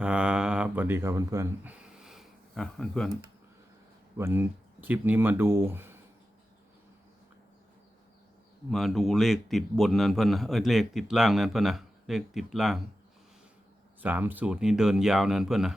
ครับสวัสดีครับเพื่อนๆอะเพื่อนๆวันคลิปนี้มาดู มาดูเลขติดบนนั่นเพื่อนนะเอ้ยเลขติดล่างนั่นเพื่อนนะเลขติดล่างสามสูตรนี้เดินยาวนั่นเพื่อนนะ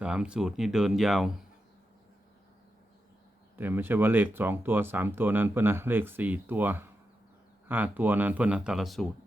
สามสูตรนี้เดินยาว แต่ไม่ใช่ว่าเลขสองตัวสามตัวนั้นเพื่อนนะเลขสี่ตัวห้าตัวนั้นเพื่อนนะแต่ละสูตร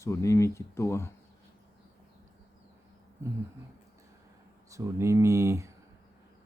สูตรนี้มีกี่ตัว สูตรนี้มี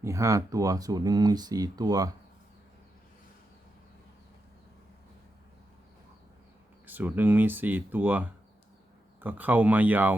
มีห้าตัว สูตรหนึ่งมีสี่ตัว สูตรหนึ่งมีสี่ตัว ก็เข้ามายาว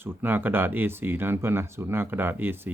สูตรหน้ากระดาษ A4 นั้นเพื่อนนะสูตรหน้ากระดาษ A4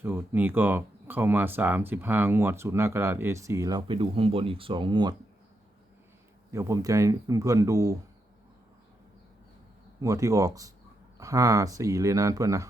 สูตรนี้ก็เข้ามาสามสิบห้างวด สูตรหน้ากระดาษ A4 แล้วไปดูข้างบนอีกสองงวด เดี๋ยวผมจะให้เพื่อนๆดู งวดที่ออกห้าสี่เลยนะเพื่อนนะ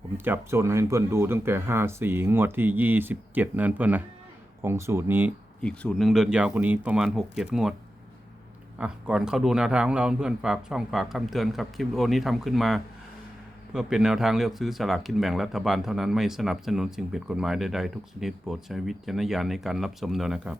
ผมจับจนให้เพื่อนดูตั้งแต่ห้าสี่งวดที่ยี่สิบเจ็ดนั้นเพื่อนนะของสูตรนี้อีกสูตรหนึ่งเดินยาวกว่านี้ประมาณหกเจ็ดงวดอะก่อนเข้าดูแนวทางของเราเพื่อนฝากช่องฝากคำเตือนครับคลิปโอนี้ทำขึ้นมา เพื่อเป็นแนวทางเลือกซื้อสลากกินแบ่งรัฐบาลเท่านั้นไม่สนับสนุนสิ่งผิดกฎหมายใดๆทุกชนิดโปรดใช้วิจารณญาณในการรับชมด้วยนะครับ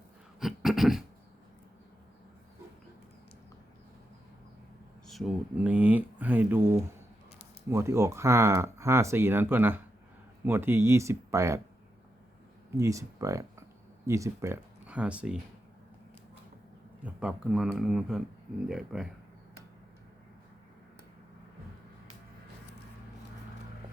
สูตรนี้ให้ดูงวดที่ออกห้าห้าสี่นั้นเพื่อนนะงวดที่ยี่สิบแปดยี่สิบแปดยี่สิบแปดห้าสี่เดี๋ยวปรับขึ้นมาหน่อยนึงเพื่อนใหญ่ไป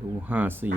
ดูห้าสี่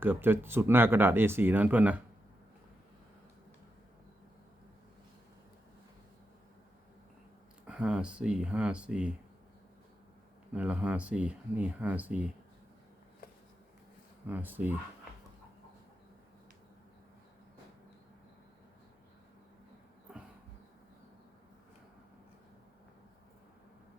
เกือบจะสุดหน้ากระดาษ A4 นั้นเพื่อนนะ ห้าสี่ห้าสี่นี่ละห้าสี่นี่ห้าสี่ห้าสี่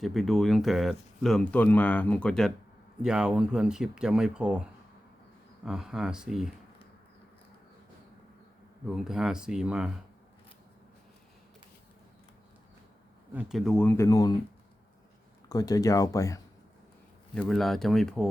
จะไปดูตั้งแต่เริ่มต้นมา มันก็จะยาวเพื่อนคลิปจะไม่พอ อะห้าสี่ดูตั้งแต่ห้าสี่มา อาจจะดูตั้งแต่นูนก็จะยาวไป เดี๋ยวเวลาจะไม่พอ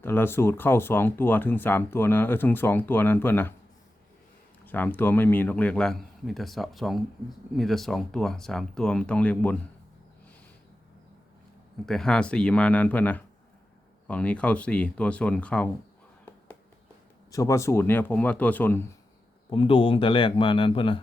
แต่ละสูตรเข้าสองตัวถึงสามตัวนะ เออถึงสองตัวนั้นเพื่อนนะสามตัวไม่มีนกเรียกล่าง มีแต่สสองมีแต่สองตัวสามตัวมันต้องเรียกบน ตั้งแต่ห้าสี่มานั้นเพื่อนนะฝั่งนี้เข้าสี่ตัวชนเข้าเฉพาะสูตรเนี่ยผมว่าตัวชน ผมดูตั้งแต่แรกมานั้นเพื่อนนะ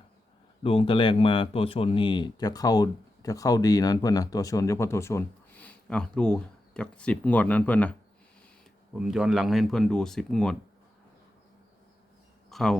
ดวงต่แรกมาตัวชนนี่จะเข้าจะเข้าดีนั้นเพื่อนนะตัวชนเฉพาะตัวชนอะดูจากสิบงวดนั้นเพื่อนนะผมย้อนหลังให้เพื่อนดูสิบงวด เข้า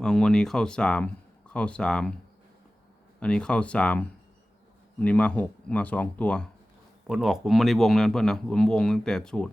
บางวันนี้เข้าสามเข้าสามอันนี้เข้าสามอันนี้มาหกมาสองตัวผลออกผมไม่ได้วงนั้นเพื่อนนะผมวงตั้งแต่สูตร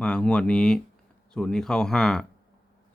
มางวดนี้ สูตรนี้เข้าห้า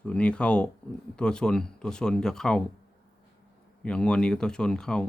สูตรนี้เข้าตัวชนตัวชนจะเข้า อย่างงวดนี้ก็ตัวชนเข้า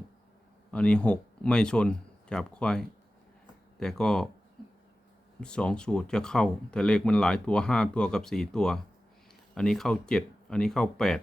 อันนี้หกไม่ชนจับควายแต่ก็สองสูตรจะเข้า แต่เลขมันหลายตัวห้าตัวกับสี่ตัว อันนี้เข้าเจ็ดอันนี้เข้าแปด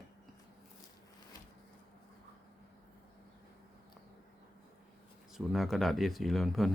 สูตรหน้ากระดาษ A4 เลยเพื่อน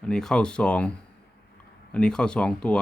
อันนี้เข้าสอง อันนี้เข้าสองตัว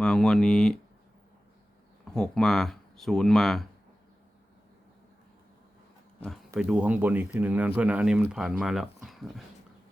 มางวดนี้หกมาศูนย์มาไปดูข้างบนอีกทีหนึ่งนั่นเพื่อนนะอันนี้มันผ่านมาแล้ว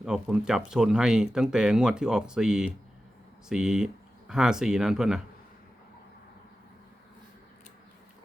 เอาผมจับชนให้ตั้งแต่งวดที่ออกสี่สี่ห้าสี่นั่นเพื่อนนะ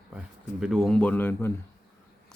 ไปขึ้นไปดูข้างบนเลยเพื่อน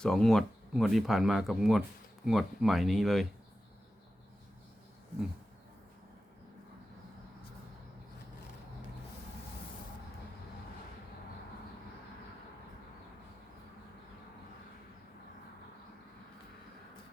สองงวดงวดที่ผ่านมากับงวดงวดใหม่นี้เลย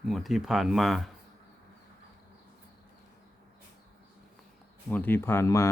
งวดที่ผ่านมางวดที่ผ่านมา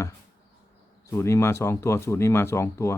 สูตรนี้มาสองตัว สูตรนี้มาสองตัว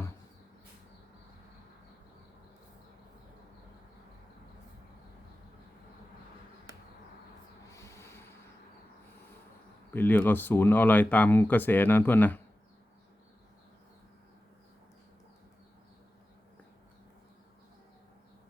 ไปเลือกเอาศูนย์เอาอะไรตามกระแสนั้นเพื่อนนะ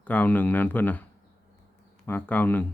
เก้าหนึ่งนั้นเพื่อนนะ มาเก้าหนึ่ง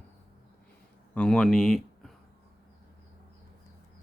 มางวดนี้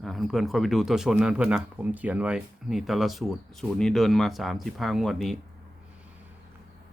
อ่าเพื่อนๆค่อยไปดูตัวชนนั้นเพื่อนนะ ผมเขียนไว้ นี่แต่ละสูตร สูตรนี้เดินมาสามสิบห้างวดนี้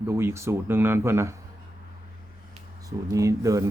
ดูอีกสูตรหนึ่งนั้นเพื่อนนะ สูตรนี้เดิน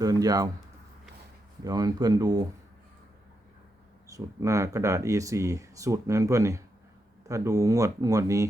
เดินยาว เดี๋ยวให้เพื่อนดู สูตรหน้ากระดาษ A4 สูตรนั้นเพื่อนนี่ ถ้าดูงวดงวดนี้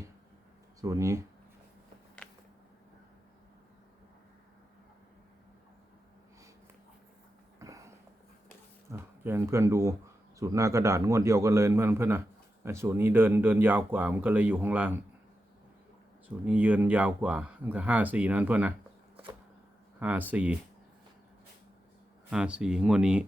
สูตรนี้ อะแจ้ง เพื่อนดูสูตรหน้ากระดาษงวดเดียวกันเลยเพื่อนเพื่อนนะไอ้สูตรนี้เดินเดินยาวกว่ามันก็เลยอยู่ข้างล่าง สูตรนี้เยืนยาวกว่าตั้งแต่ห้าสี่นั้นเพื่อนนะห้าสี่ห้าสี่งวดนี้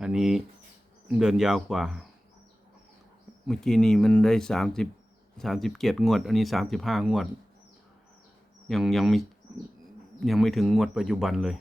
อันนี้เดินยาวกว่า เมื่อกี้นี้มันได้สามสิบสามสิบเจ็ดงวด อันนี้สามสิบห้างวด ยังยังไม่ยังไม่ถึงงวดปัจจุบันเลย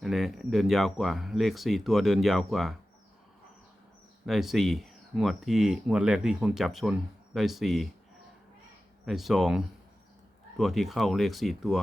อันนี้เดินยาวกว่า เลขสี่ตัวเดินยาวกว่า ได้สี่งวดที่งวดแรกที่ผมจับชนได้สี่ได้สองตัวที่เข้าเลขสี่ตัว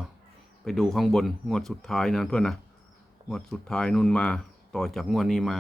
ไปดูข้างบนงวดสุดท้ายนั้นเพื่อนนะงวดสุดท้ายนู่นมาต่อจากงวดนี้มา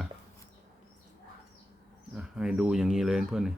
ให้ดูอย่างนี้เลยเพื่อนนี่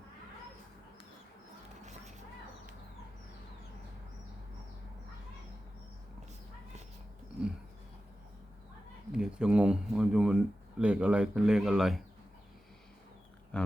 เดี๋ยวจะงงว่าจะมันเลขอะไรเป็นเลขอะไร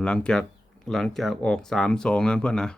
หลังจากหลังจากออกสามสองนั้นเพื่อนนะ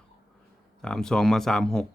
สามสองมาสามหก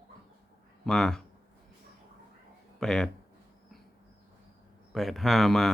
มาแปดแปดห้ามา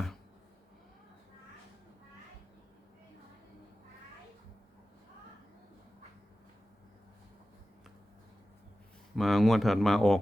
มา งวดถัดมาออก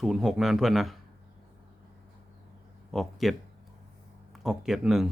ศูนย์หกนั่นเพื่อนนะ ออกเจ็ด ออกเจ็ดหนึ่ง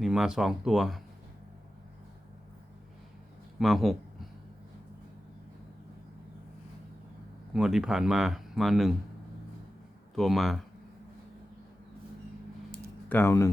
นี่มาสองตัว มาหกงวดที่ผ่านมามาหนึ่งตัวมาเก้าหนึ่ง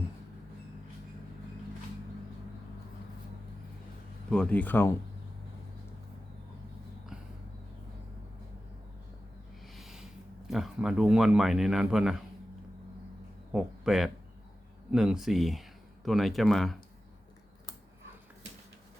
ตัวที่เข้า อะ มาดูงวดใหม่ในนั้นเพื่อนนะ หกแปดหนึ่งสี่ตัวไหนจะมา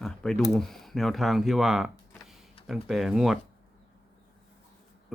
อะไปดูแนวทางที่ว่าตั้งแต่งวด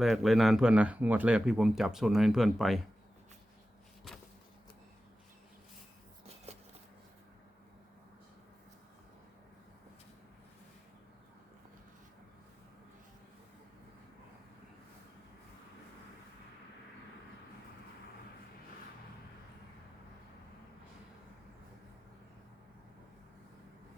แรกเลยนานเพื่อนนะ งวดแรกที่ผมจับส่วนให้เพื่อนไป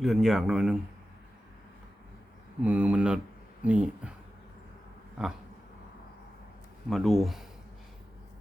เลื่อนยากหน่อยนึง มือมันละนี่ อะ มาดู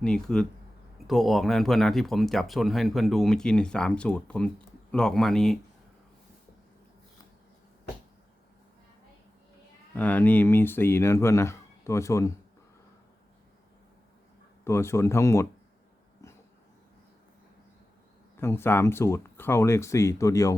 นี่คือตัวออกนั่นเพื่อนนะที่ผมจับชนให้เพื่อนดูเมื่อกี้นี่สามสูตร ผมลอกมานี้ อ่า นี่มีสี่นั่นเพื่อนนะ ตัวชน ตัวชนทั้งหมด ทั้งสามสูตรเข้าเลขสี่ตัวเดียว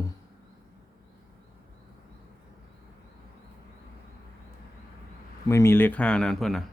ไม่มีเลขห้านั้นเพื่อนนะ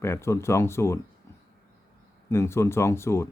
แปดส่วนสองสูตรหนึ่งส่วนสองสูตร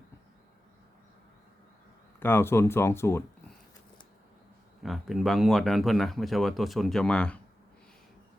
เก้าส่วนสองสูตรอะเป็นบางงวดนั้นเพื่อนนะไม่ใช่ว่าตัวชนจะมา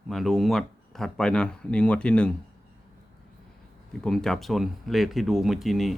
มาดูงวดถัดไปนะ นี่งวดที่หนึ่งที่ผมจับโซนเลขที่ดูเมื่อกี้นี้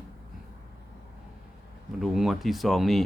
มาดูงวดที่สองนี่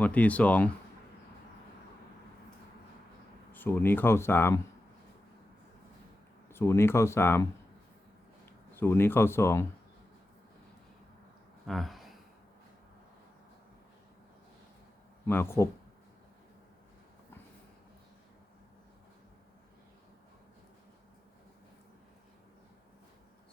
งวดที่สองสูตรนี้เข้าสามสูตรนี้เข้าสามสูตรนี้เข้าสองอะมาครบ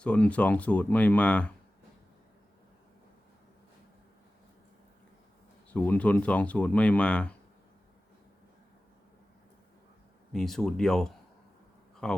ส่วนสองสูตรไม่มา ศูนย์ส่วนสองสูตรไม่มา มีสูตรเดียวเข้า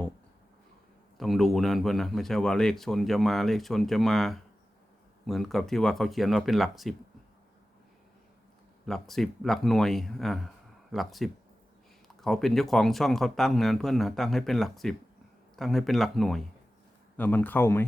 ต้องดูนั่นเพื่อนนะ ไม่ใช่ว่าเลขชนจะมาเลขชนจะมา เหมือนกับที่ว่าเขาเขียนว่าเป็นหลักสิบ หลักสิบหลักหน่วย อ่า หลักสิบ เขาเป็นเจ้าของช่องเขาตั้งนั้นเพื่อนนะตั้งให้เป็นหลักสิบ ตั้งให้เป็นหลักหน่วย แล้วมันเข้าไหม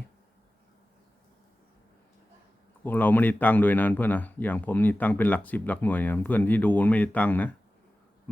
พวกเราไม่ได้ตั้งโดยนั้นเพื่อนนะอย่างผมนี่ตั้งเป็นหลักสิบหลักหน่วยนะเพื่อนที่ดูไม่ได้ตั้งนะ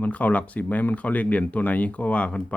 มันเข้าหลักสิบไหมมันเข้าเลขเด่นตัวไหนก็ว่ากันไป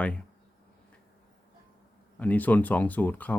อันนี้โซนสองสูตรเข้า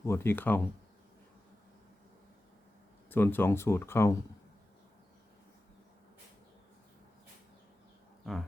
ตัวที่เข้าโซนสองสูตรเข้าอะ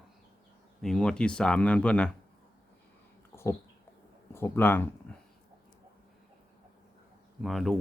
นี่งวดที่สามนั่นเพื่อนนะครบครบล่าง มาดู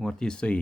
งวดที่สี่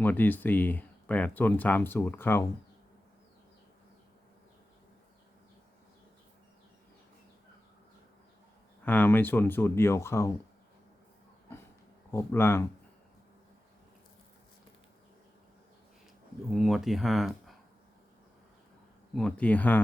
งวดที่สี่แปดโซนสามสูตรเข้าห้าไม่ชนสูตรเดียวเข้า ครบล่างดูงวดที่ห้างวดที่ห้า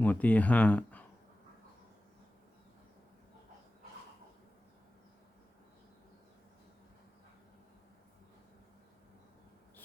งวดที่ห้า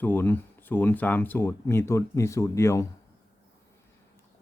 ศูนย์ศูนย์สามสูตร มีตัวมีสูตรเดียว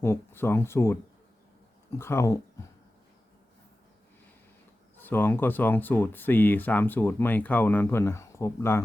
หกสองสูตร เข้าสองก็สองสูตรสี่สามสูตรไม่เข้านั้นเพื่อนนะครบล่าง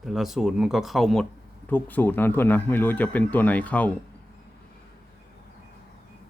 แต่ละสูตรมันก็เข้าหมดทุกสูตรนั้นเพื่อนนะ ไม่รู้จะเป็นตัวไหนเข้า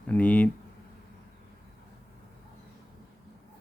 อันนี้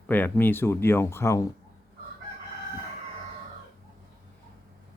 แปดมีสูตรเดียวเข้า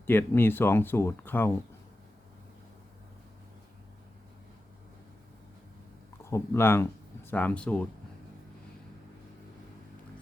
เจ็ดมีสองสูตรเข้า ครบล่างสามสูตร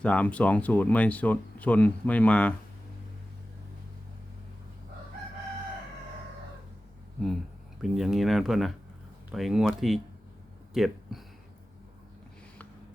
สามสองสูตรไม่ชนชนไม่มาอืมเป็นอย่างนี้นะเพื่อนนะ ไปงวดที่เจ็ด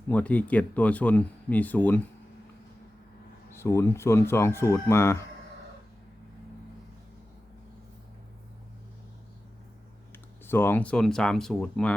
งวดที่เจ็ดตัวชนมีศูนย์ศูนย์ชนสองสูตรมาสองชนสามสูตรมา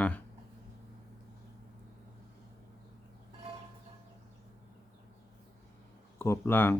ครบล่าง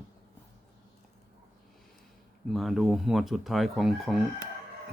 มาดูงวดสุดท้ายของของ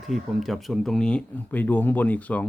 ที่ผมจับชนตรงนี้ ไปดูข้างบนอีกสอง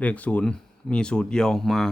เลขศูนย์ มีสูตรเดียวมา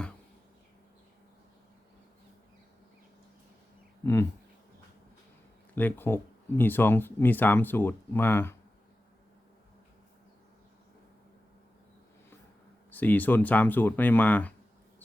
อืม เลขหกมีสองมีสามสูตรมาสี่โซนสามสูตรไม่มา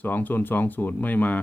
สองโซนสองสูตรไม่มา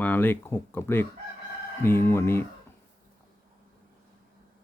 มาเลขหกกับเลขนี้งวดนี้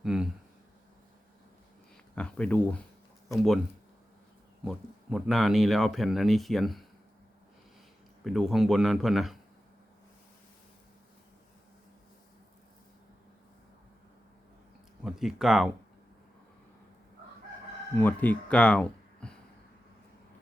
อืม อะ ไปดูข้างบนหมด หมดหน้านี้แล้วเอาแผ่นอันนี้เขียน ไปดูข้างบนนั้นเพื่อนนะงวดที่เก้างวดที่เก้า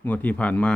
งวดที่ผ่านมา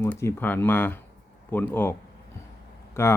งวดที่ผ่านมาผลออกเก้า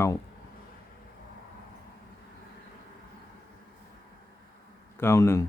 เก้าหนึ่ง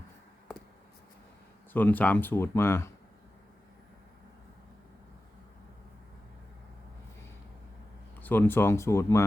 นสามสูตรมาโซนสองสูตรมา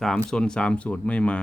สามโซนสามสูตรไม่มา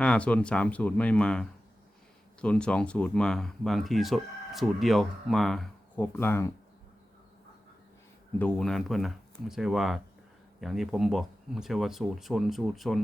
ห้าโซนสามสูตรไม่มาโซนสองสูตรมา บางทีสูตรเดียวมาครบล่าง ดูนั้นเพื่อนนะ ไม่ใช่ว่า อย่างที่ผมบอก ไม่ใช่ว่าสูตรชนสูตรชน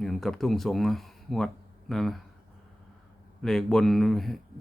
เหมือนกับทุ่งสงนะงวดนั่นนะเลขบน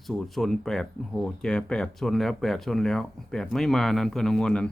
สูตรชนแปดโหแจแปดชนแล้วแปดชนแล้วแปดไม่มานั้นเพื่อนงวดนั้น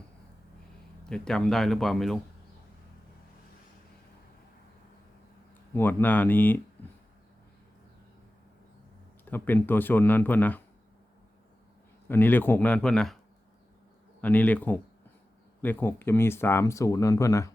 จะจำได้หรือเปล่าไม่รู้งวดหน้านี้ ถ้าเป็นตัวชนนั้นเพื่อนนะ อันนี้เลขหกนั่นเพื่อนนะ อันนี้เลขหกเลขหกจะมีสามสูตรนั่นเพื่อนนะ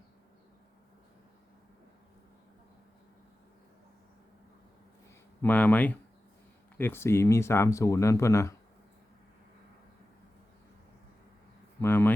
มาไหมเลขสี่มีสามสูตรนั่นเพื่อนนะ มาไหม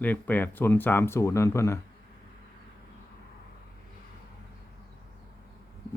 เลขแปดโซนสามสูตรนั่นเพื่อนนะ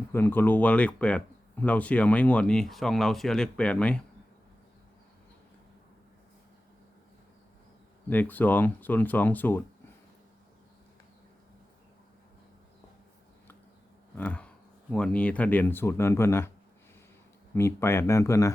เพื่อนก็รู้ว่าเลขแปดเราเชียร์ไหมงวดนี้ช่องเราเชียร์เลขแปดไหม เลขสองโซนสองสูตร อะง วดนี้ถ้าเด่นสูตรนั้นเพื่อนนะ มีแปดนั่นเพื่อนนะ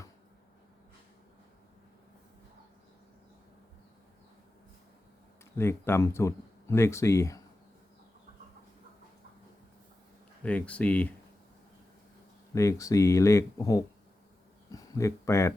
เลขต่ำสุดเลขสี่เลขสี่เลขสี่เลขหกเลขแปด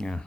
เนี่ย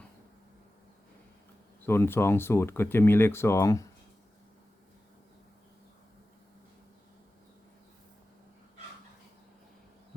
โซนสองสูตรก็จะมีเลขสอง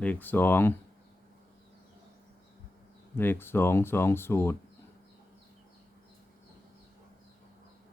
เลขสองเลขสองสองสูตร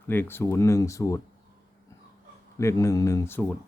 เลขศูนย์หนึ่งสูตร เลขหนึ่งหนึ่งสูตร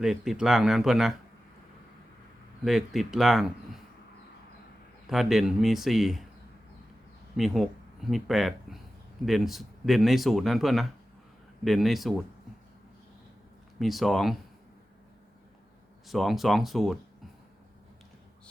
เลขติดล่างนั้นเพื่อนนะ เลขติดล่าง ถ้าเด่นมีสี่ มีหก มีแปด เด่นเด่นในสูตรนั้นเพื่อนนะ เด่นในสูตร มีสองสองสองสูตร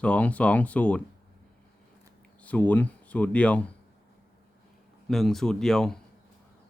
สองสองสูตรศูนย์สูตรเดียวหนึ่งสูตรเดียว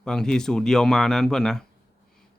บางทีสูตรเดียวมานั้นเพื่อนนะ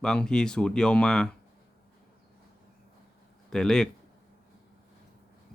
บางทีสูตรเดียวมา แต่เลข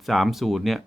สามสูตรเนี่ย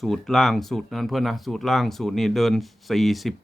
สูตรล่างสูตรนั้นเพื่อนนะ สูตรล่างสูตรนี้เดินสี่สิบ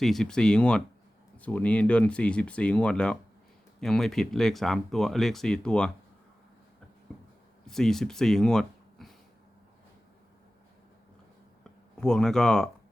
สี่สิบสี่งวด สูตรนี้เดินสี่สิบสี่งวดแล้ว ยังไม่ผิดเลขสามตัวเลขสี่ตัวสี่สิบสี่งวด พวกนั้นก็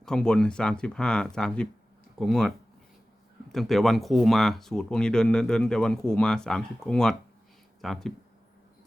ข้างบนสามสิบห้าสามสิบกว่างวด ตั้งแต่วันครูมาสูตรพวกนี้เดินเดินเดินแต่วันครูมาสามสิบกว่างวดสามสิบ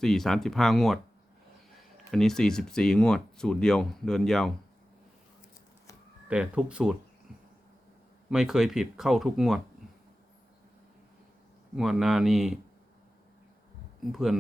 สี่สามสิบห้างวด อันนี้สี่สิบสี่งวด สูตรเดียวเดินยาว แต่ทุกสูตร ไม่เคยผิดเข้าทุกงวด งวดหน้านี่เพื่อน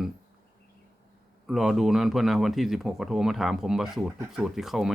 รอดูนั้นเพื่อนนะวันที่สิบหกก็โทรมาถามผมว่าสูตรทุกสูตรที่เข้าไหม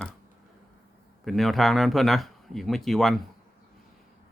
อะเป็นแนวทางนั้นเพื่อนนะ อีกไม่กี่วัน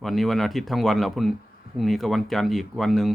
วันนี้วันอาทิตย์ทั้งวันแล้วพรุ่งพรุ่งนี้ก็วันจันทร์อีกวันหนึ่ง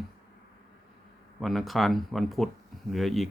วันอังคารวันพุธเหลืออีก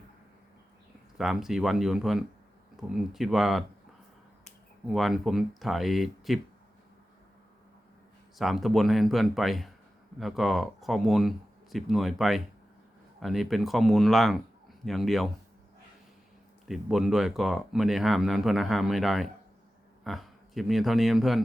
สามสี่วันอยู่เพื่อน ผมคิดว่า วันผมถ่ายคลิปสามตะบนให้เพื่อนไป แล้วก็ข้อมูลสิบหน่วยไป อันนี้เป็นข้อมูลล่างอย่างเดียว ติดบนด้วยก็ไม่ได้ห้ามนั้นเพื่อนห้ามไม่ได้ อะ คลิปนี้เท่านี้เพื่อน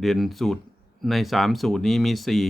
เด่นสูตรในสามสูตรนี้มีสี่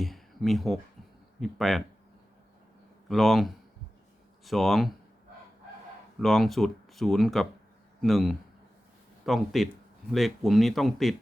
มีหกมีแปดลองสองลองสูตรศูนย์กับ หนึ่งต้องติด เลขกลุ่มนี้ต้องติด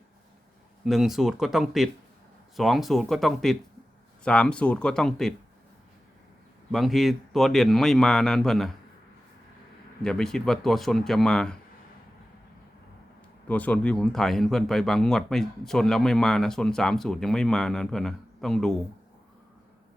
หนึ่งสูตรก็ต้องติดสองสูตรก็ต้องติดสามสูตรก็ต้องติด บางทีตัวเด่นไม่มานั้นเพื่อนนะอย่าไปคิดว่าตัวชนจะมา ตัวชนที่ผมถ่ายเห็นเพื่อนไปบางงวดไม่ชนแล้วไม่มานะชนสามสูตรยังไม่มานั้นเพื่อนนะต้องดู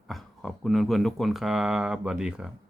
อะขอบคุณเพื่อนๆทุกคนครับสวัสดีครับ